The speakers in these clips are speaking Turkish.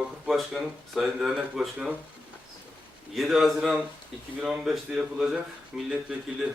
Vakıf Başkanım, Sayın Dernek Başkanım, 7 Haziran 2015'te yapılacak milletvekili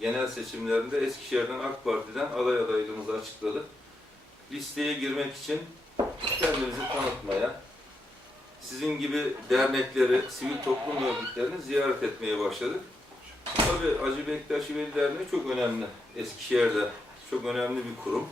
genel seçimlerinde Eskişehir'den AK Parti'den aday adaylığımızı açıkladık. Listeye girmek için kendimizi tanıtmaya, sizin gibi dernekleri, sivil toplum örgütlerini ziyaret etmeye başladık. Tabii Hacı Bektaş Veli Derneği çok önemli. Eskişehir'de çok önemli bir kurum.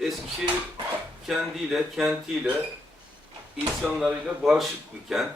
Eskişehir kendiyle, kentiyle, insanlarıyla barışık bir kent.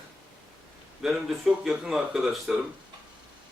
Benim de çok yakın arkadaşlarım,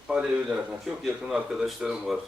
Alevilerden çok yakın arkadaşlarım var.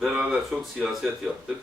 Beraber çok siyaset yaptık.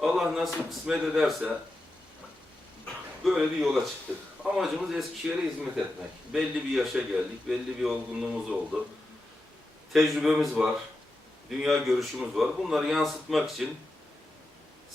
Allah nasip kısmet ederse böyle bir yola çıktık. Amacımız Eskişehir'e hizmet etmek. Belli bir yaşa geldik, belli bir olgunluğumuz oldu. Tecrübemiz var, dünya görüşümüz var. Bunları yansıtmak için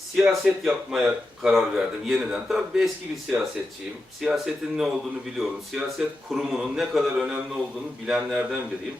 siyaset yapmaya karar verdim yeniden. Tabii eski bir siyasetçiyim. Siyasetin ne olduğunu biliyorum. Siyaset kurumunun ne kadar önemli olduğunu bilenlerden biriyim.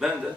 Ben de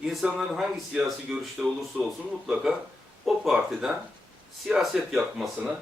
insanların hangi siyasi görüşte olursa olsun mutlaka o partiden siyaset yapmasını,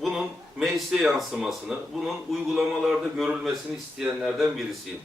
bunun meclise yansımasını, bunun uygulamalarda görülmesini isteyenlerden birisiyim.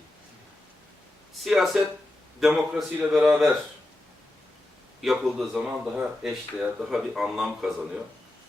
Siyaset demokrasiyle beraber yapıldığı zaman daha eşdeğer, daha bir anlam kazanıyor.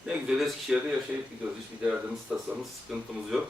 Ne güzel Eskişehir'de yaşayıp gidiyoruz. Hiçbir derdimiz, tasamız, sıkıntımız yok.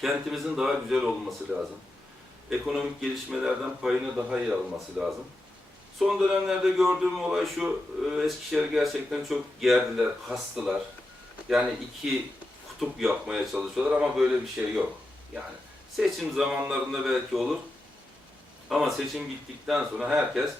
Kentimizin daha güzel olması lazım. Ekonomik gelişmelerden payını daha iyi alması lazım. Son dönemlerde gördüğüm olay şu, e, Eskişehir'i gerçekten çok gerdiler, kastılar. Yani iki kutup yapmaya çalışıyorlar ama böyle bir şey yok. Yani seçim zamanlarında belki olur ama seçim bittikten sonra herkes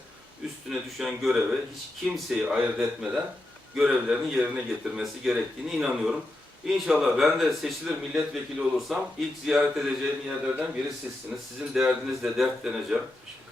üstüne düşen göreve hiç kimseyi ayırt etmeden görevlerini yerine getirmesi gerektiğini inanıyorum. İnşallah ben de seçilir milletvekili olursam ilk ziyaret edeceğim yerlerden biri sizsiniz. Sizin derdinizle dertleneceğim.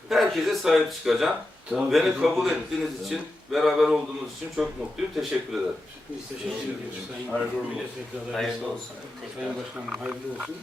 Herkese sahip çıkacağım. Tamam, Beni kabul ettiğiniz için, beraber olduğumuz için çok mutluyum. Teşekkür ederim. Biz teşekkür ediyoruz Sayın Hayırlı olsun. Hayırlı olsun. Sayın. Başkanım hayırlı olsun.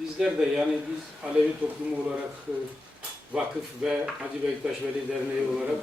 Bizler de yani biz Alevi toplumu olarak e, vakıf ve Hacı Bektaş Veli Derneği olarak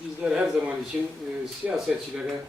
bizler her zaman için e, siyasetçilere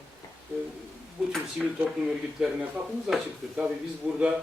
e, bu tür sivil toplum örgütlerine kapımız açıktır. Tabii biz burada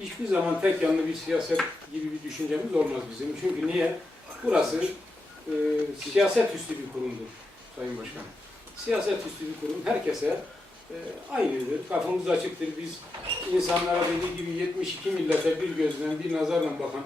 hiçbir zaman tek yanlı bir siyaset gibi bir düşüncemiz olmaz bizim. Çünkü niye? Burası e, siyaset üstü bir kurumdur Sayın Başkanım. Siyaset üstü bir kurum herkese e, aynıdır. Kafamız açıktır. Biz insanlara dediği gibi 72 millete bir gözden, bir nazarla bakan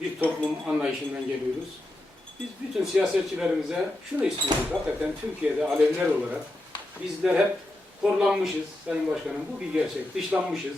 bir toplum anlayışından geliyoruz. Biz bütün siyasetçilerimize şunu istiyoruz. Hakikaten Türkiye'de Aleviler olarak bizler hep korlanmışız Sayın Başkanım. Bu bir gerçek. Dışlanmışız,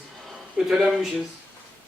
ötelenmişiz.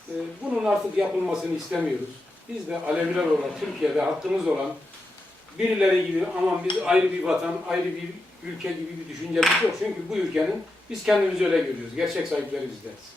E, Bunun artık yapılmasını istemiyoruz. Biz de Aleviler olarak Türkiye'de hakkımız olan birileri gibi aman biz ayrı bir vatan, ayrı bir ülke gibi bir düşüncemiz yok. Çünkü bu ülkenin biz kendimizi öyle görüyoruz. Gerçek sahipleri bizleriz.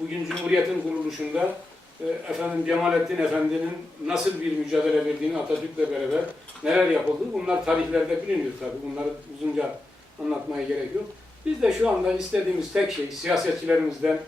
Bugün Cumhuriyet'in kuruluşunda efendim Cemalettin Efendi'nin nasıl bir mücadele verdiğini Atatürk'le beraber neler yapıldı bunlar tarihlerde biliniyor tabii. Bunları uzunca anlatmaya gerek yok. Biz de şu anda istediğimiz tek şey siyasetçilerimizden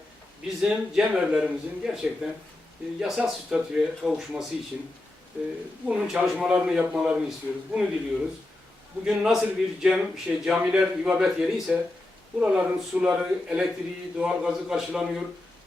bizim cemevlerimizin gerçekten e, yasal statüye kavuşması için e, bunun çalışmalarını yapmalarını istiyoruz. Bunu diliyoruz. Bugün nasıl bir cem, şey camiler ibadet yeri ise buraların suları, elektriği, doğalgazı karşılanıyor.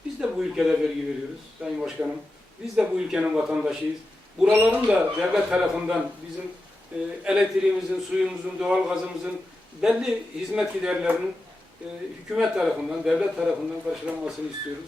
Biz de bu ülkede vergi veriyoruz Sayın Başkanım. Biz de bu ülkenin vatandaşıyız. Buraların da devlet tarafından bizim e, elektriğimizin, suyumuzun, doğalgazımızın belli hizmet giderlerinin e, hükümet tarafından, devlet tarafından karşılanmasını istiyoruz.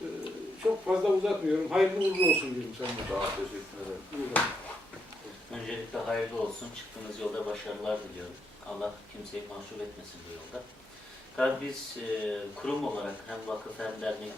E, çok fazla uzatmıyorum. Hayırlı uğurlu olsun diyorum Sayın Başkanım. Daha teşekkür ederim. Buyurun. Öncelikle hayırlı olsun. Çıktığınız yolda başarılar diliyorum. Allah kimseyi mahcup etmesin bu yolda. Tabii biz e, kurum olarak hem vakıf hem dernek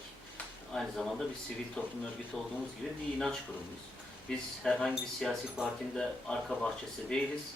aynı zamanda bir sivil toplum örgütü olduğumuz gibi bir inanç kurumuyuz. Biz herhangi bir siyasi partinin de arka bahçesi değiliz.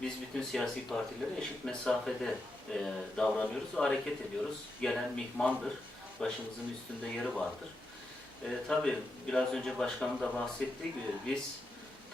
Biz bütün siyasi partilere eşit mesafede e, davranıyoruz hareket ediyoruz. Gelen mihmandır. Başımızın üstünde yeri vardır. E, tabii biraz önce başkanın da bahsettiği gibi biz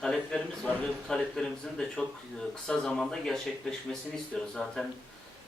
taleplerimiz var ve bu taleplerimizin de çok e, kısa zamanda gerçekleşmesini istiyoruz. Zaten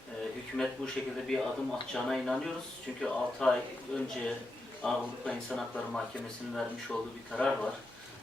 e, hükümet bu şekilde bir adım atacağına inanıyoruz. Çünkü 6 ay önce Avrupa İnsan Hakları Mahkemesi'nin vermiş olduğu bir karar var.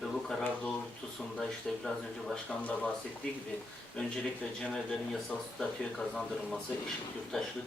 Ve bu karar doğrultusunda işte biraz önce başkanın da bahsettiği gibi öncelikle cemevlerin yasal statüye kazandırılması, eşit yurttaşlık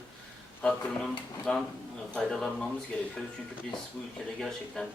hakkından faydalanmamız gerekiyor. Çünkü biz bu ülkede gerçekten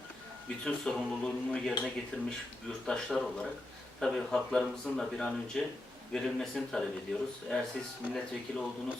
bütün sorumluluğunu yerine getirmiş yurttaşlar olarak tabii haklarımızın da bir an önce verilmesini talep ediyoruz. Eğer siz milletvekili olduğunuz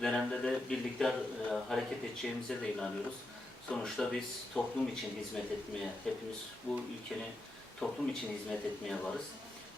dönemde de birlikte e, hareket edeceğimize de inanıyoruz. Sonuçta biz toplum için hizmet etmeye, hepimiz bu ülkenin toplum için hizmet etmeye varız.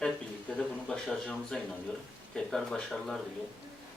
Hep birlikte de bunu başaracağımıza inanıyorum. Tekrar başarılar diliyorum.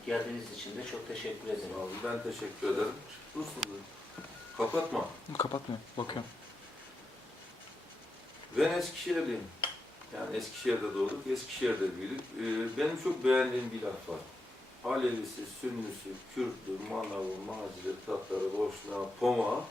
Geldiğiniz için de çok teşekkür ederim. Sağ olun, Ben teşekkür ederim. Dursun. Kapatma. Kapatmıyor. Bakıyorum. Ben Eskişehirliyim. Yani Eskişehir'de doğduk, Eskişehir'de büyüdük. Ee, benim çok beğendiğim bir laf var. Alevisi, Sünnüsü, Kürtü, Manavı, Macide, Tatarı, Boşnağı, Poma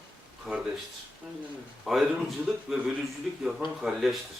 kardeştir. Aynen. Ayrımcılık ve bölücülük yapan kalleştir.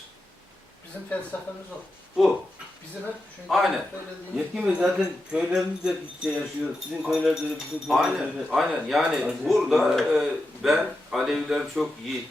Bizim felsefemiz o. Bu. Bizim hep çünkü Aynen. söylediğimiz Yetkin Bey zaten köylerimizde içte yaşıyor. Sizin köylerde de bizim köylerde Aynen, de. aynen. Yani Aziz burada e, ben Aleviler çok iyi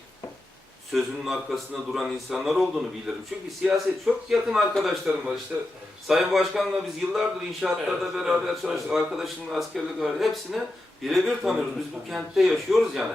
sözünün arkasında duran insanlar olduğunu bilirim. Çünkü siyaset çok yakın arkadaşlarım var. İşte Sayın Başkan'la biz yıllardır inşaatlarda Evet, beraber evet, çalıştık. evet. Arkadaşımla askerlik var. Hepsini birebir tanıyoruz. Biz bu kentte yaşıyoruz yani.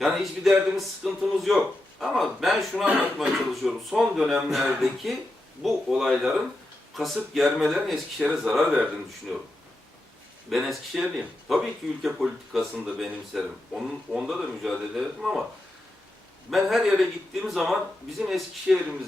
Yani hiçbir derdimiz, sıkıntımız yok. Ama ben şunu anlatmaya çalışıyorum. Son dönemlerdeki bu olayların kasıp germelerin Eskişehir'e zarar verdiğini düşünüyorum. Ben Eskişehirliyim. Tabii ki ülke politikasını da benimserim. Onun, onda da mücadele ederim ama ben her yere gittiğim zaman bizim Eskişehir'imiz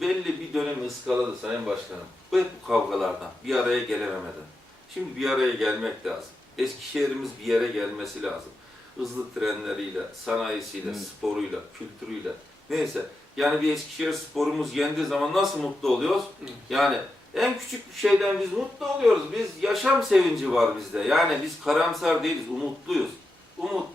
belli bir dönemi ıskaladı Sayın Başkanım. Bu hep bu kavgalardan, bir araya gelememeden. Şimdi bir araya gelmek lazım. Eskişehir'imiz bir yere gelmesi lazım. Hızlı trenleriyle, sanayisiyle, Evet. sporuyla, kültürüyle. Neyse. Yani bir Eskişehir sporumuz yendiği zaman nasıl mutlu oluyoruz? Evet. Yani en küçük bir şeyden biz mutlu oluyoruz. Biz yaşam sevinci var bizde. Yani biz karamsar değiliz, umutluyuz. Umut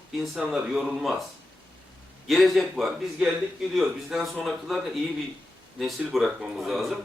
insanlar yorulmaz. Gelecek var. Biz geldik gidiyoruz. Bizden sonrakilerine iyi bir nesil bırakmamız Aynen lazım.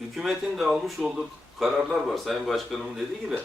Hükümetin de almış olduğu kararlar var. Sayın Başkanımın dediği gibi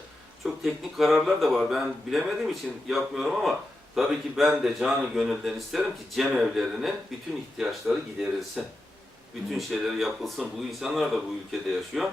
çok teknik kararlar da var. Ben bilemediğim için yapmıyorum ama tabii ki ben de canı gönülden isterim ki cem evlerinin bütün ihtiyaçları giderilsin. Bütün şeyleri yapılsın. Bu insanlar da bu ülkede yaşıyor.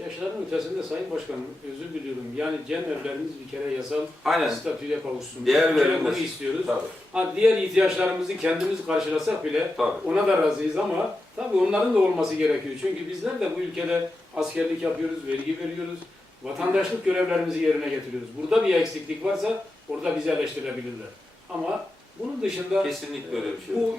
İhtiyaçların ötesinde Sayın Başkanım özür diliyorum. Yani cem evlerimiz bir kere yasal Aynen. statüye kavuşsun. Değer bir kere bunu istiyoruz. Tabii. Ha, diğer ihtiyaçlarımızı kendimiz karşılasak bile Tabii. ona da razıyız ama tabii onların da olması gerekiyor. Çünkü bizler de bu ülkede askerlik yapıyoruz, vergi veriyoruz, vatandaşlık görevlerimizi yerine getiriyoruz. Burada bir eksiklik varsa orada bizi eleştirebilirler. Ama bunun dışında Kesinlikle öyle bir şey. yok.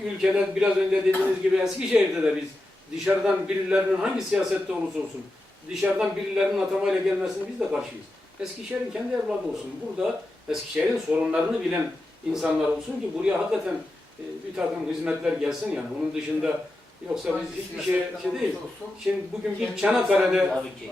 bu ülkede biraz önce dediğiniz gibi Eskişehir'de de biz dışarıdan birilerinin hangi siyasette olursa olsun dışarıdan birilerinin atamayla gelmesini biz de karşıyız. Eskişehir'in kendi evladı olsun. Burada Eskişehir'in sorunlarını bilen insanlar olsun ki buraya hakikaten e, bir takım hizmetler gelsin yani. Onun dışında yoksa biz hiçbir şey, şey değil. Şimdi bugün bir Çanakkale'de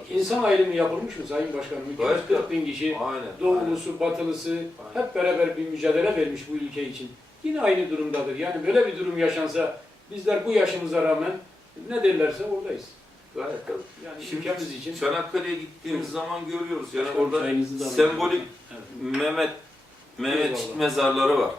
insan ayrımı yapılmış mı Sayın Başkanım? Gayet 240 bin kişi. Doğulusu, batılısı hep beraber bir mücadele vermiş bu ülke için. Yine aynı durumdadır. Yani böyle bir durum yaşansa bizler bu yaşımıza rağmen ne derlerse oradayız. Gayet tabii. Yani Şimdi ülkemiz için. Çanakkale'ye gittiğimiz zaman görüyoruz. Yani Başkanım, orada sembolik Evet. Mehmet Eyvallah. mezarları var.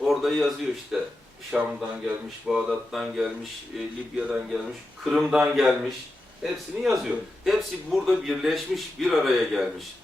Orada yazıyor işte Şam'dan gelmiş, Bağdat'tan gelmiş, e, Libya'dan gelmiş, Kırım'dan gelmiş. Hepsini yazıyor. Hepsi burada birleşmiş, bir araya gelmiş.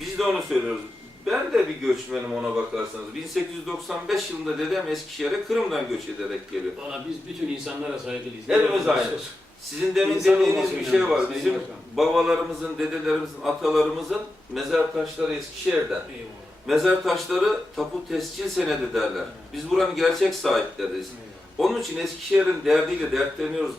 Biz de onu söylüyoruz. Ben de bir göçmenim ona bakarsanız. 1895 yılında dedem Eskişehir'e Kırım'dan göç ederek geliyor. Valla biz bütün insanlara saygılıyız. Hepimiz aynı. Sizin demin İnsan dediğiniz bir şey var. Bizim babalarımızın, dedelerimizin, atalarımızın mezar taşları Eskişehir'den. Eyvallah. Mezar taşları tapu tescil senedi derler. Biz buranın gerçek sahipleriyiz. Onun için Eskişehir'in derdiyle dertleniyoruz,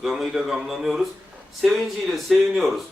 gamıyla gamlanıyoruz, sevinciyle seviniyoruz.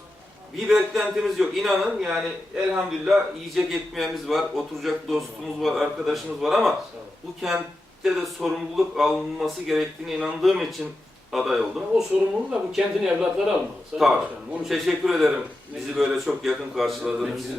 Bir beklentimiz yok. İnanın yani elhamdülillah yiyecek ekmeğimiz var, oturacak dostumuz var, arkadaşımız var ama bu kentte de sorumluluk alınması gerektiğine inandığım için aday oldum. O sorumluluğu da bu kentin evlatları almalı. Sayın Tabii. Başkanım. İçin Teşekkür ederim bizi böyle çok yakın karşıladığınız için.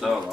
Sağ olun.